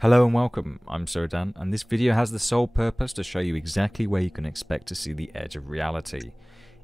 Hello and welcome, I'm SerroDan, and this video has the sole purpose to show you exactly where you can expect to see the edge of reality.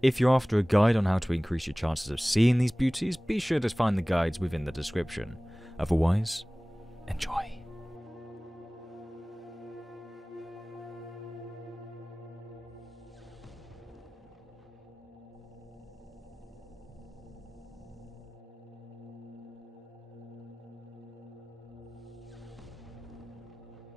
If you're after a guide on how to increase your chances of seeing these beauties, be sure to find the guides within the description. Otherwise, enjoy.